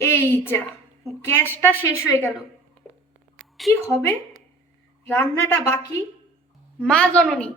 এই যা গ্যাসটা শেষ হয়ে গেল কি হবে রান্নাটা বাকি মা জননী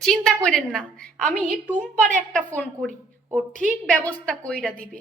চিন্তা করেন না আমি টুম্পারে একটা ফোন করি ও ঠিক ব্যবস্থা কইরা দিবে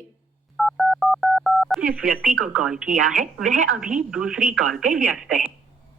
जिस व्यक्ति को कॉल किया है वह अभी दूसरी कॉल पे व्यस्त है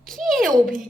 কি অভি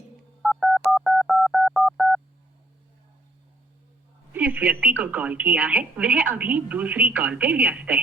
जिस व्यक्ति को कॉल किया है वह अभी दूसरी कॉल पे व्यस्त है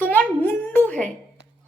তোমার মুন্ডু হ্যাঁ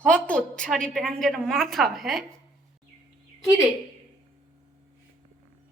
হত ছাড়ি ব্যাঙ্গের মাথা হ্যাঁ? কি রে?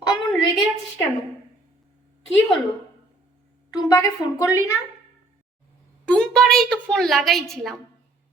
অমন রেগে আছিস কেন? কি হলো? টুম্পাকে ফোন করলি না? টুম্পারেই তো ফোন লাগাইছিলাম।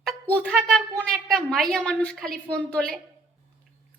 তা কোথাকার কোন একটা মাইয়া মানুষ খালি ফোন তোলে?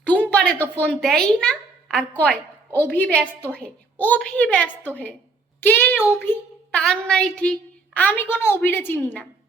টুম্পারে তো ফোন দেয়ই না, আর কয় অভি ব্যস্ত হে অভি ব্যস্ত হে। কে অভি? তার নাই ঠিক। আমি কোনো অভিরে চিনি না।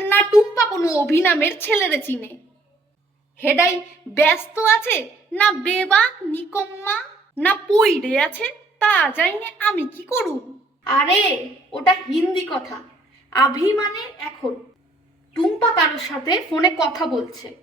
না টুম্পা কোনো অভিনামের ছেলেরে চিনে। হেডাই ব্যস্ত আছে, না বেবাক নিকম্মা, না পইরে আছে, তা জানি আমি কি করুম? আরে, ওটা হিন্দি কথা। আভি মানে এখন। টুম্পা কারোর সাথে ফোনে কথা বলছে।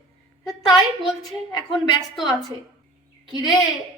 তাই বলছে, এখন ব্যস্ত আছে। কিরে,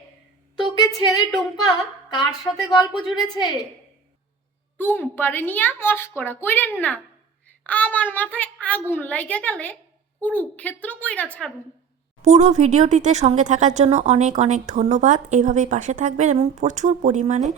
তোকে ছেড়ে টুম্পা কার সাথে গল্প জুড়েছে? টুম্পারে নিয়ে মস্করা কইরেন না। আমার আগুন লাইগা গেলে কুরুক্ষেত্র কইরা ছাড়ুন। পুরো ভিডিওটিতে সঙ্গে থাকার জন্য অনেক অনেক ধন্যবাদ। এইভাবেই পাশে থাকবেন এবং প্রচুর পরিমাণে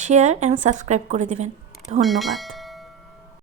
শেয়ার অ্যান্ড সাবস্ক্রাইব করে দেবেন। ধন্যবাদ।